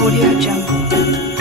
Audio Jungle.